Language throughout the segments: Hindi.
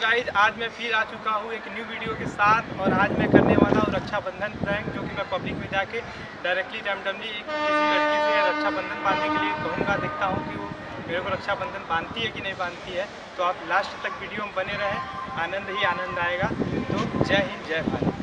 गाइज़ आज मैं फिर आ चुका हूँ एक न्यू वीडियो के साथ और आज मैं करने वाला हूँ रक्षाबंधन प्रैंक जो कि मैं पब्लिक में जाके डायरेक्टली रैमडमली किसी लड़की से रक्षाबंधन बांधने के लिए कहूँगा। देखता हूँ कि वो मेरे को रक्षाबंधन बांधती है कि नहीं बांधती है। तो आप लास्ट तक वीडियो में बने रहें। आनंद ही आनंद आएगा। तो जय हिंद, जय Bharat.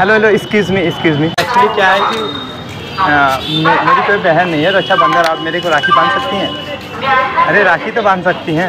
Hello hello excuse me excuse me actually क्या है कि मेरी कोई बहन नहीं है रक्षाबंधन। आप मेरे को राखी बाँध सकती हैं? अरे, राखी तो बाँध सकती हैं।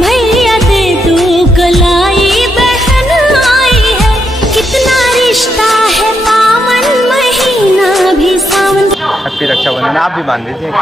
भैया दे तू कलाई बहन आई है। कितना रिश्ता है पावन महीना भी सावन। हैप्पी रक्षाबंधन आप भी बाँध दीजिए जब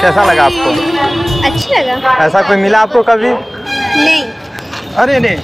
कैसा लगा आपको? अच्छा लगा। ऐसा कोई मिला आपको कभी? नहीं। अरे नहीं।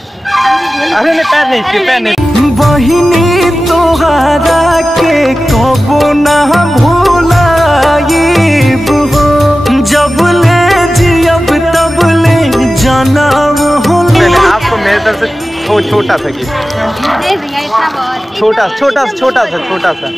अरे नहीं पैर नहीं इसके पैर नहीं। बहिनी तोहरा के कबो ना भूलाइब हो। जब ले जियब तब ले जनम हो आपको मेरे तरफ़ से छोटा सा गिफ्ट दे दिया इतना बहुत। छोटा छोटा सा छोटा सा छोटा सा।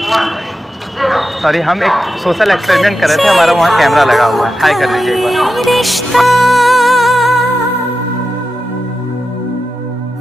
सॉरी हम एक सोशल एक्सपेरिमेंट कर रहे थे, हमारा वहाँ कैमरा लगा हुआ है। हाई कर लीजिए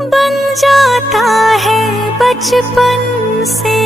बन जाता है बचपन से।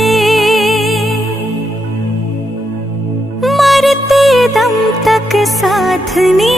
मरते दम तक निभाए